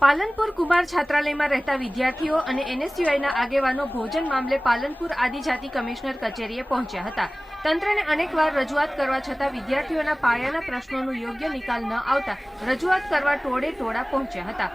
પાલનપુર કુમાર છાત્રાલયમાં રહેતા વિદ્યાર્થીઓ અને એનએસયુઆઈના આગેવાનો ભોજન મામલે પાલનપુર આદિજાતિ કમિશનર કચેરીએ પહોંચ્યા હતા. તંત્રને અનેકવાર રજૂઆત કરવા છતાં વિદ્યાર્થીઓના પાયાના પ્રશ્નોનો યોગ્ય નિકાલ ન આવતા રજૂઆત કરવા ટોળે ટોળા પહોંચ્યા હતા.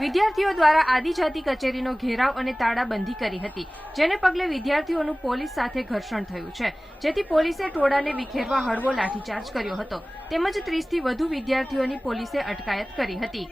વિદ્યાર્થીઓ દ્વારા આદિજાતિ કચેરીનો ઘેરાવ અને તાળાબંધી કરી હતી જેને પગલે વિદ્યાર્થીઓનું પોલીસ સાથે ઘર્ષણ થયું છે. જેથી પોલીસે ટોળાને વિખેરવા હળવો લાઠીચાર્જ કર્યો હતો. તેમજ ત્રીસથી વધુ વિદ્યાર્થીઓની પોલીસે અટકાયત કરી હતી.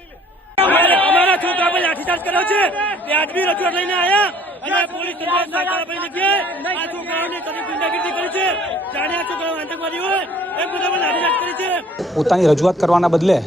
અમારા અમારા છોકરા પર લાઠીચાર્જ કર્યો છે? વ્યાજબી રજૂઆત લઈને આવ્યા અને પોલીસ તંત્ર સરકારભાઈ જગ્યાએ આ છોકરાઓને તરફ ગુંડાગીરી કરી છે? જાણે આ છોકરાઓ આતંકવાદી હોય? એમ બધા લાઠીચાર્જ કરી છે. પોતાની રજૂઆત કરવાના બદલે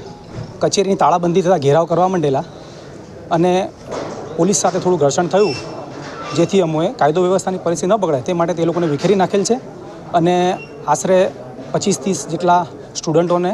કચેરીની તાળાબંધી થતા ઘેરાવ કરવા માંડેલા અને પોલીસ સાથે થોડું ઘર્ષણ થયું જેથી અમોએ કાયદો વ્યવસ્થાની પરિસ્થિતિ ન બગડે તે માટે તે લોકોને વિખેરી નાખેલ છે અને આશરે પચીસ ત્રીસ જેટલા સ્ટુડન્ટોને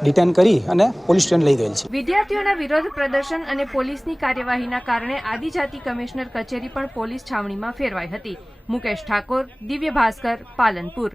ડિટેન કરી અને પોલીસ સ્ટેશન લઈ ગયેલ છે. વિદ્યાર્થીઓના વિરોધ પ્રદર્શન અને પોલીસની કાર્યવાહીના કારણે આદિજાતિ કમિશનર કચેરી પણ પોલીસ છાવણીમાં ફેરવાઈ હતી. Mukesh Thakor Divya Bhaskar Palanpur.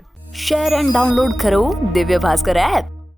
Share and download કરો દિવ્ય ભાસ્કર એપ.